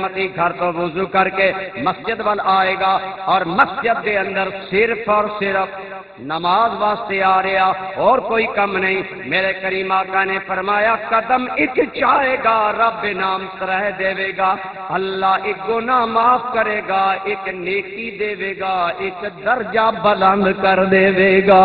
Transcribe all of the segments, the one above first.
उम्मती घर तो वज़ू करके मस्जिद वाल आएगा और मस्जिद के अंदर सिर्फ़ और सिर्फ़ नमाज़ वास्ते आ रहा, और कोई कम नहीं। मेरे करीम आका ने फरमाया, कदम एक चाहेगा रब नाम तरह देवेगा। अल्लाह एक गुना माफ़ करेगा, एक नेकी देवेगा, एक दर्जा बुलंद कर देवेगा।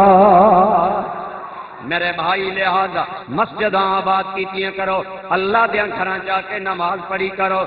मेरे भाई लिहाजा मस्जिद आबाद की करो, अल्लाह दया घर जाके नमाज़ पढ़ी करो।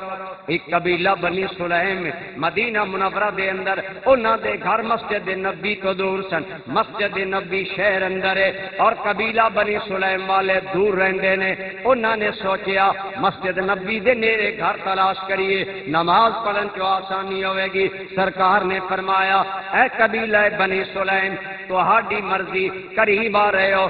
एक कबीला बनी सुलैम मदीना मुनवरा दे अंदर उन्होंने घर मस्जिद नबी तो दूर सन, मस्जिद नबी शहर अंदर है। और कबीला बनी सुलैम वाले दूर रहते ने उन्होंने सोचा मस्जिद नबी दे नेरे घर तलाश करिए, नमाज़ पढ़न चो आसानी होगी सरकार ने फरमाया ए कबीला बनी सुलैम, तुहाडी मर्ज़ी, करीब आ रहे हो।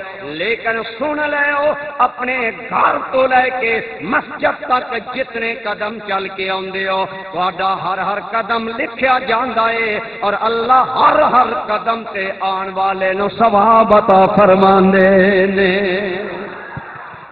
लेकिन सुन लो अपने घर तो लैके मस्जिद तक जितने कदम चल के थोड़ा हर हर कदम लिखा जाता है और अल्लाह हर हर कदम से आने वाले सवाबता फरमाते ने।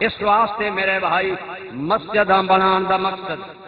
इस वास्ते मेरे भाई, मस्जिद बनाने का मकसद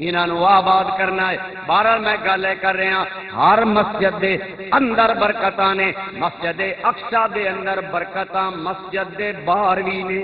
इन्हों आबाद करना है। बारह मैं गल कर रहा, हर मस्जिद के अंदर बरकत ने, मस्जिद अक्सा के अंदर बरकत, मस्जिद के बाहर भी ने।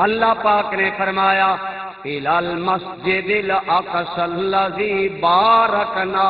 अल्लाह पाक ने फरमाया, इलाल मस्जिद बारकना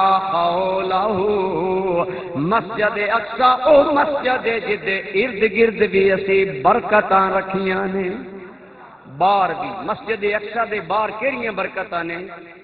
मस्जिद अक्सा, ओ मस्जिद जिदे इर्द गिर्द भी असी बरकत रखिया ने। बार भी। मस्जिद अक्सा दे बाहर केड़ियाँ बरकत ने?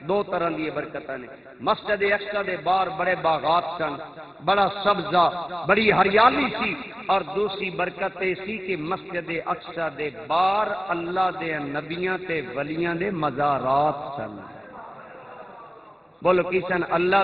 दो तरह दी बरकत ने। मस्जिद अक्सा दे बाहर बड़े बागात सन, बड़ा सब्जा, बड़ी हरियाली सी, और दूसरी बरकत यह सी कि मस्जिद अक्सा दे बार अल्लाह दे नबियाँ ते वलियाँ दे मजारात सन। बोलो की सन? अल्लाह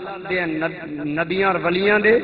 नबियाँ और वलियाँ दे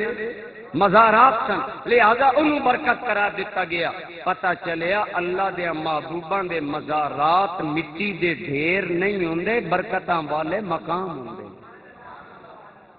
मजारात सन। लिहाजा उन्होंने बरकत करा दिता गया। पता चलिया, अल्लाह दे महबूबा दे मजारात मिट्टी दे ढेर नहीं होंगे बरकत वाले मकाम होंगे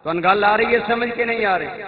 तो गल आ रही है, समझ के नहीं आ रही?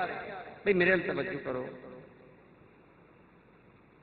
भाई मेरे तवज्जो करो।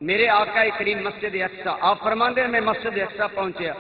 मेरे आका करीम मस्जिद अक्सा। आप फरमाते मैं मस्जिद अक्सा पहुँचा।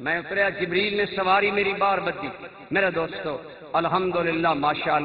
मैं उतरिया जबरील ने सवारी मेरी बार बदी मेरे दोस्तों अलहमदुल्ला माशा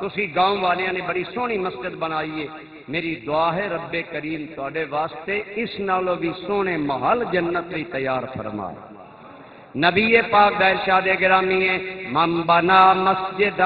तुम गाँव वाले ने बड़ी सोहनी मस्जिद बनाई है। मेरी दुआ है, रब्बे करीम थोड़े वास्ते इस नालों भी सोहने महल जन्नत भी तैयार फरमा नबी पाक दरशाद गिरामी है मम बना मस्जिद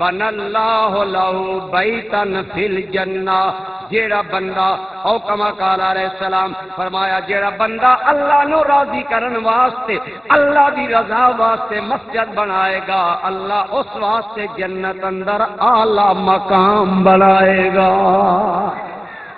बनल्लाहु लहू बैतन फिल जन्ना। जेड़ा बंदा औ कमा काल सलाम फरमाया, जेड़ा बंदा अल्लाह नु राज़ी करन वास्ते, अल्लाह दी रजा वास्ते मस्जिद बनाएगा, अल्लाह उस वास्ते जन्नत अंदर आला मकाम बनाएगा।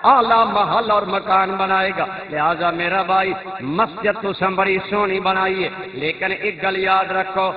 आला महल और मकान बनाएगा। लिहाजा मेरा भाई, मस्जिद तो बड़ी सोहनी बनाई है। लेकिन एक गल याद रखो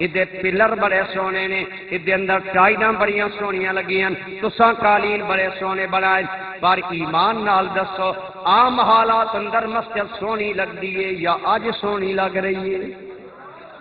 इदे पिलर बड़े सोने ने इदे अंदर टाइना बड़िया सोनिया लगियाँ तुसा कालीन बड़े सोने बनाए पर ईमान नाल दसो आम हालात अंदर मस्जिद सोहनी लगती है या अज सोहनी लग रही है?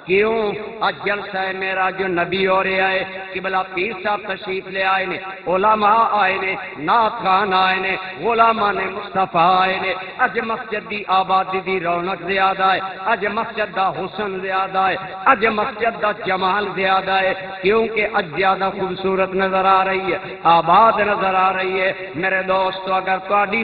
क्यों? अज जलसा है मेरा, जो नबी हो रहा है कि भला पीर साहब तशरीफ़ ले आए ने ओलामा आए ने, नाथ खान आए ने ओलामा ने, मुस्तफ़ा आए ने। अज मस्जिद की आबादी की रौनक ज़्यादा है अज मस्जिद का हुसन ज़्यादा है अज मस्जिद का जमाल ज़्यादा है, क्योंकि अज ज़्यादा खूबसूरत नज़र आ रही है, आबाद नज़र आ रही है। मेरे दोस्त, अगर थोड़ी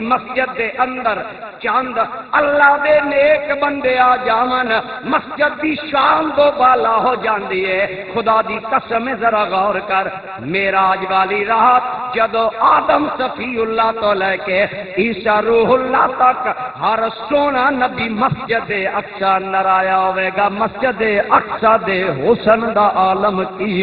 मस्जिद के अंदर चंद। अल्लाह के नेक बंदे आ जावन, मस्जिद की शान दो बाला हो जाती है। खुदा दी कसम जरा गौर कर। मेराज वाली रात, जदो आदम सफीउल्ला तो लैके ईसा रूहुल्ला तक हर सोना नबी मस्जिद अक्सा आया होगा मस्जिद अक्सा दे हुसन दा आलम की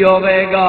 होगा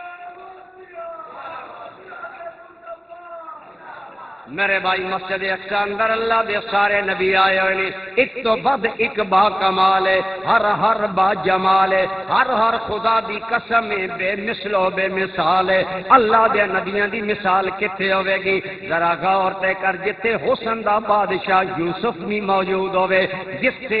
मेरे भाई मस्जिद अक्सा अंदर अल्लाह दे सारे नबी आए ने। एक तो बद एक बा कमाल है, हर हर बा जमाल है, हर हर खुदा दी कसम है, बेमिसलो बेमिसाल है। अल्लाह दे नबियाँ दी मिसाल किथे होवेगी? जरा गौर ते कर जिथे हुसन दा बादशाह यूसुफ भी मौजूद होवे जिथे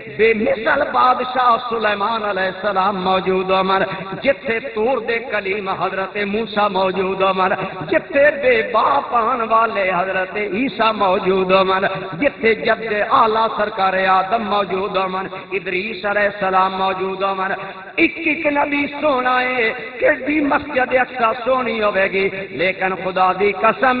बेमिसल बादशाह सुलेमान सलाम मौजूद अमर जिथे तूर दे कलीम हज़रत मूसा मौजूद अमर जिथे बेबाप आन वाले हज़रत ईसा मौजूद अमर जिथे जब आला सरकार आदम मौजूद अमन, इदरीस सलाम मौजूद अमन। एक एक नबी सोना है कि मस्जिद अक्सा सोनी होगी लेकिन खुदा दी कसम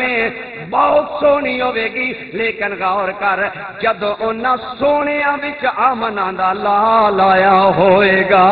है, बहुत सोनी होगी लेकिन गौर कर जदों उन्होंने सोने आमना का ला लाया होएगा।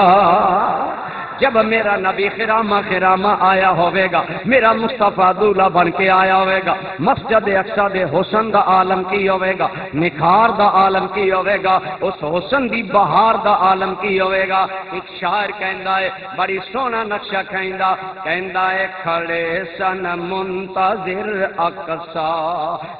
जब मेरा नबी खिरामा खिरामा आया होवेगा, मेरा मुस्तफ़ा दूल्हा बन के आया होवेगा, मस्जिद अक्सा दे हुसन का आलम की होवेगा, निखार का आलम की होवेगा, उस हुसन की बहार का आलम की होवेगा। एक शायर कहता है, बड़ी सोहना नक्शा कहता कहता है, खड़े सन मुंतजिर अकसा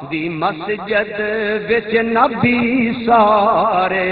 दी मस्जिद विच नबी सारे।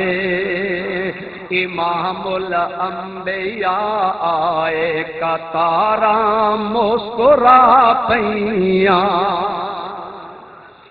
इमामुल अंबिया आए कतारा मुस्कुरा पैया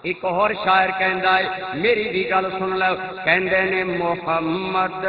एक और शायर कहता है, मेरी भी गल सुन लो। कहते ने, मोहम्मद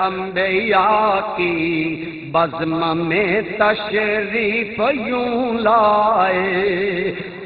अंबिया की बजम में तशरीफ़ यूँ लाए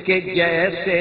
कि जैसे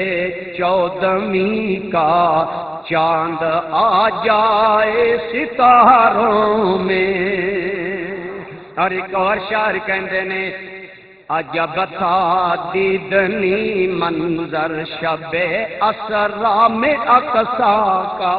चौदमी का चाँद आ जाए सितारों में। और एक और शार कहते ने अजब था दीदनी मंजर शबे असरा में अकसा का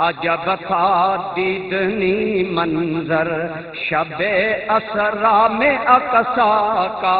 अजब था दीदनी मंजर, शबे असरा में अकसा का।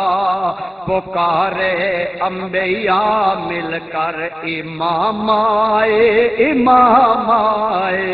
पुकारे अम्बिया मिलकर इमाम आए इमाम आए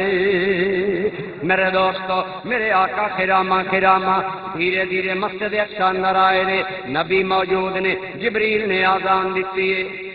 मेरे दोस्तों, मेरे आका खिरामा खिरामा, धीरे धीरे मस्जिद अंदर आए ने नबी मौजूद ने, जबरील ने आजान दी है।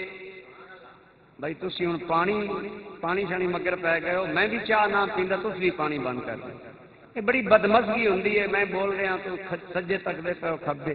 भाई तुम हूँ पानी पानी शानी मगर पै गए हो। मैं भी चाह ना पीता तुम भी पानी बंद कर दो। ये बड़ी बदमजगी होंगी है, मैं बोल रहा तो सज्जे तकते पे खबे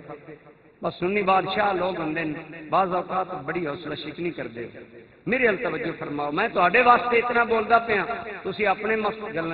बस सुनी बादशाह लोग होंगे बाज औकात बड़ी हौसला शिकनी करते हो। मेरे हल तवज्जो फरमाओ, मैं थोड़े वास्ते इतना बोलता पाया अपने मस्त गल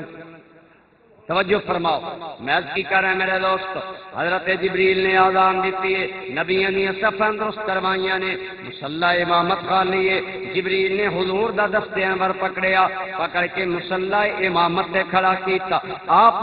तवज्जो फरमाओ। मैं की कर रहा मेरे दोस्त? हज़रत जबरील ने आजान दी है। नबिया दफ़ा दुरुस्त करवाइया ने। मुसला इमामत खा लीए जबरील ने हजूर का दस्ते अंबर पकड़िया। पकड़ के मुसला इमामत से खड़ा किया आप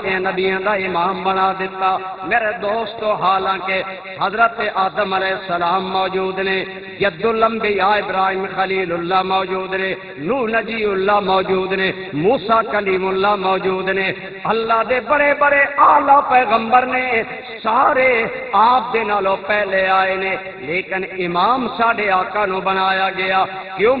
नबिया का इमाम बना दिता मेरे दोस्तों, हालाँकि हज़रत आदम सलाम मौजूद ने। यदुलंबिया इब्राहिम खलील उल्ला मौजूद ने। नू नजी उल्ला मौजूद ने। मूसा कलीमुल्ला मौजूद ने। अल्लाह दे बड़े बड़े आला पैगंबर ने, सारे आप दे नालों पहले आए ने, लेकिन इमाम साढ़े आका नु बनाया गया। क्यों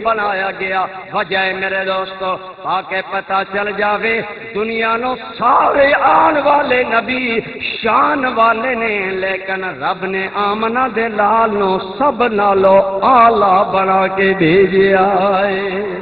बनाया गया? वजह मेरे दोस्तों आके पता चल जावे, दुनिया नो सारे आन वाले नबी, शान वाले ने, लेकिन रब ने आमना दे लाल नो सब नालो आला बना के भेजा है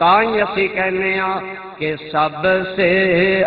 ताई असी कहने कि सबसे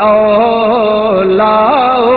ओ लाओ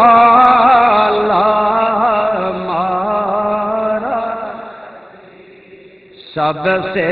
आला मारा सबसे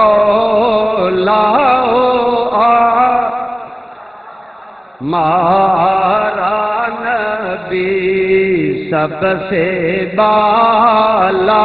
ओ लाओ आ मारा नबी सबसे आला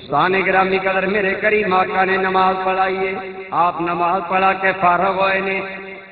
दोस्तान ग्रामी कदर मेरे करी आका ने नमाज़ पढ़ाई है। आप नमाज़ पढ़ा के फारग हुए ने।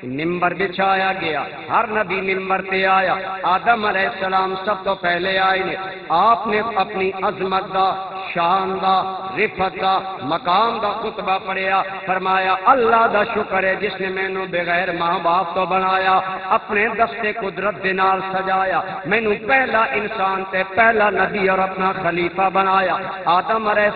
निम्बर बिछाया गया। हर नबी निम्बर पे आया। आदम सलाम सब तो पहले आए ने। आपने अपनी अजमत का शान का रिफत का मकाम का खुतबा पढ़िया, फरमाया, अल्लाह का शुक्र है जिसने मैनू बगैर माँ बाप तो बनाया, अपने दस्ते कुदरत सजाया। मैनू पहला इंसान से पहला नबी और अपना खलीफा बनाया। आदम अरे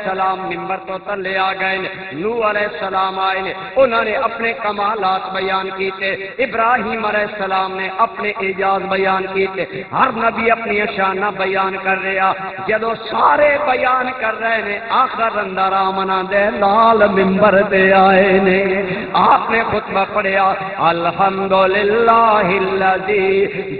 सलाम मिम्बर तो थले आ गए ने नू अरे सलाम आए ने, उन्होंने अपने कमालात बयान किए इब्राहिम अरे सलाम ने अपने एजाज बयान किए हर नबी अपनी शाना बयान कर रहा। जदों सारे बयान कर रहे ने आखर अंदर आमना दे लाल मिंबर दे आए ने। आपने खुतबा पढ़िया, अल्हम्दुलिल्लाहिल्लज़ी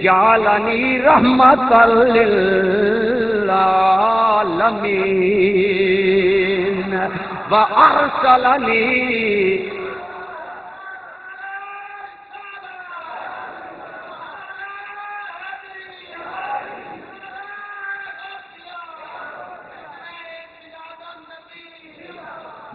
जालनी रहमत लिल्लालमीन व अरसलनी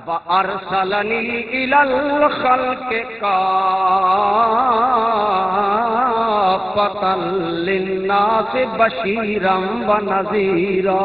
अरसलनी इलल खल्क का पतल से बशीरम व नजीरा।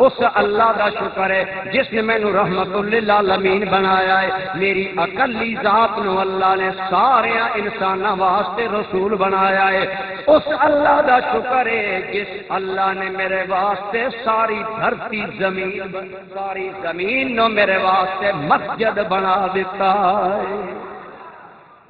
उस अल्लाह का शुक्र है, जिसने मैनू रहमतुल्लामीन बनाया है। मेरी अकली जात अल्लाह ने सारे इंसान वास्ते रसूल बनाया है। उस अल्लाह का शुक्र है, जिस अल्लाह ने मेरे वास्ते सारी धरती ज़मीन सारी ज़मीन नो मेरे वास्ते मस्जिद बना दिता है।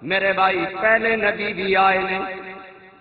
मेरे भाई, पहले नबी भी आए ने,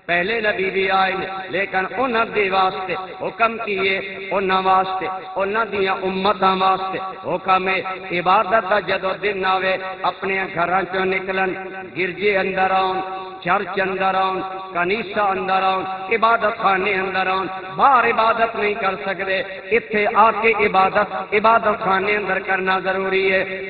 पहले नबी भी आए ने, लेकिन उन्होंने वास्ते हुक्म किए उन्होंने वास्ते उन्होंने उम्मत वास्ते हुक्म है, इबादत का जदों दिन आवे, अपने घर चो निकलन, गिरजे अंदर आउन चर्च अंदर आउन कनीसा अंदर आउन इबादत खाने अंदर आउन बाहर इबादत नहीं कर सकते। इतने आके इबादत इबादत खाने अंदर करना ज़रूरी है।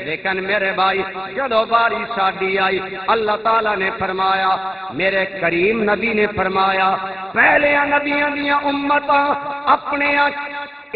लेकिन मेरे भाई, जदों बारी साड़ी आई, अल्लाह ताला ने फरमाया, मेरे करीम नबी ने फरमाया पहलिया नबिया दिया उम्मत अपने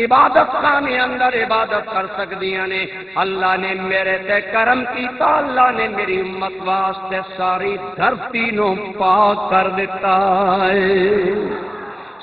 इबादत खाने अंदर इबादत कर सकती ने। अल्लाह ने मेरे ते करम किया अल्लाह ने मेरी उम्मत वास्ते सारी धरती नो पाक कर दिता है।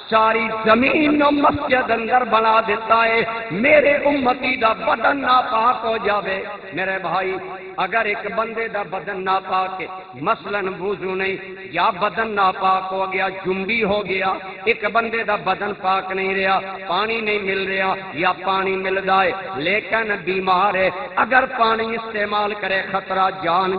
सारी ज़मीन मस्जिद अंदर बना देता है। मेरे उम्मती का बदन ना पाक हो जावे। मेरे भाई, अगर एक बंदे का बदन ना पाक मसलन बूझू नहीं, या बदन ना पाक हो गया, जुम्बी हो गया, एक बंदे का बदन पाक नहीं रहा, पानी नहीं मिल रहा, या पानी मिलता है, लेकिन बीमार है, अगर पानी इस्तेमाल करे, खतरा जान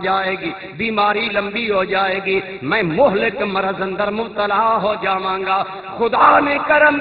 जाएगी, बीमारी लंबी हो जाएगी, मैं मोहलिक मरज अंदर मुबतला हो जावांगा, खुदा खुदा ने करम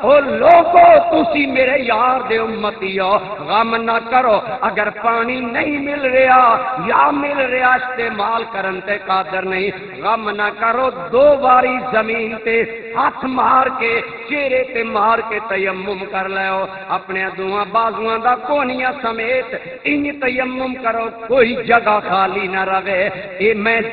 किया लोगो, तुसी मेरे यार दे उम्मती हो गम ना करो, अगर पानी नहीं मिल रहा या मिल रहा इस्तेमाल करन ते कादर नहीं, गम ना करो, दो बारी ज़मीन ते हाथ मार के, चेहरे ते मार के तयमुम कर लो अपने दुआ बाजुआ का कोनिया समेत इन तयमुम करो, कोई जगह खाली ना रहे ये मैं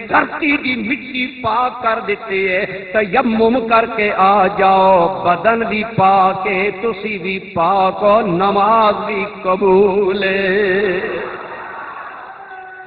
धरती की मिट्टी पाक कर दी है तयमुम करके आ जाओ, बदन भी पाके तुसी भी पाको, नमाज़ भी कबूल।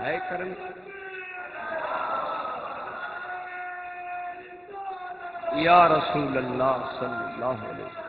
है करम या रसूल अल्लाह सल्लल्लाहु अलैहि वसल्लम।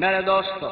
मेरे दोस्तों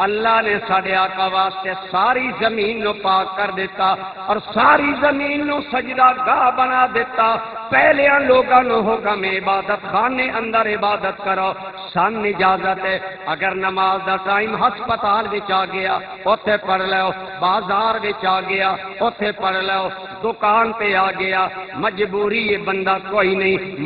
अल्लाह ने साढ़े आका वास्ते सारी ज़मीन नो पाक कर देता और सारी ज़मीन नो सजदा गाह बना देता। पहले लोगों होगा मैं इबादत, खाने अंदर इबादत करो सन इजाज़त है। अगर नमाज़ का टाइम हस्पताल आ गया उथे पढ़ लो बाज़ार आ गया उथे पढ़ लो दुकान पे आ गया, मजबूरी ये बंदा कोई नहीं।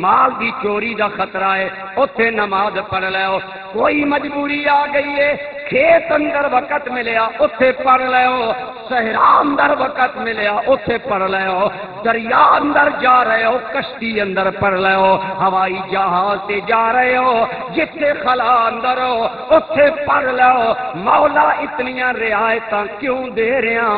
माल की चोरी का खतरा है उथे नमाज़ पढ़ लो कोई मजबूरी आ गई है खेत अंदर वक़्त मिलया, उथे पढ़ लो सहरा अंदर वक़्त मिलया, उथे पढ़ लो दरिया अंदर जा रहे हो, कश्ती अंदर पढ़ लो हवाई जहाज़ से जा रहे हो, जिथे खला अंदर हो, उथे पढ़ लो मौला, इतनिया रियायत क्यों दे रहा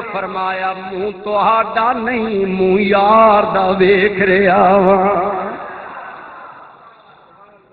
फरमाया मुँह तो नहीं मुँह यार वेख रहा वा।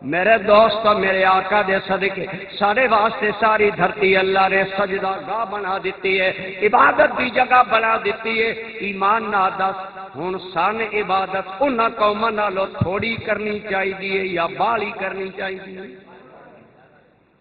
मेरे दोस्त मेरे आका दे सदके सारे वास्ते सारी धरती अल्लाह ने सजदा गाह बना दी है, इबादत की जगह बना दी है। ईमान ना दस हूँ सन इबादत उन्होंने कौमों नालों थोड़ी करनी चाहिए या बाली करनी चाहिए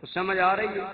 समझ आ रही है?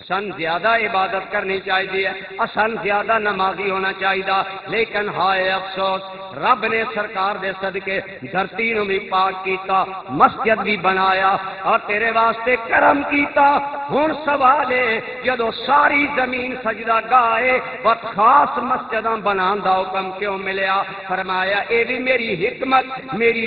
सन ज़्यादा इबादत करनी चाहिए सन ज़्यादा नमाजी होना चाहिए लेकिन हाय अफसोस रब ने सरकार दे सदके, धरती भी पाक किया मस्जिद भी बनाया, और तेरे वास्ते करम किया हूँ सवाल है जो सारी ज़मीन सजदा गाए वह खास मस्जिद बना हुक्म क्यों मिलया फरमाया ये भी मेरी हिकमत, मेरी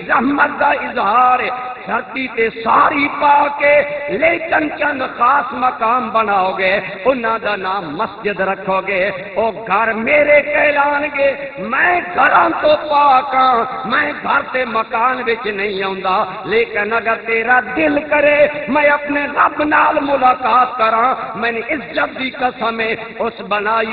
रहमत का इजहार है। धरती ते सारी पा के लेकिन चंद खास मकाम बना बनाओगे उन्होंने नाम मस्जिद रखोगे। वो घर मेरे कहलानगे, मैं घर तो पाका मैं घर से मकान बिच नहीं आता लेकिन अगर तेरा दिल करे, मैं अपने रब नाल मुलाकात करा। मैंने इज़्ज़त की कसम उस बनाई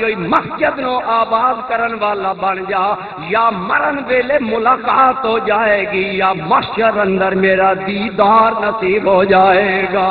हुई मस्जिद नो आबाद करन वाला बन जा, या मरण वेले मुलाकात हो जाएगी, या मस्जिद अंदर मेरा दीदार नसीब हो जाएगा।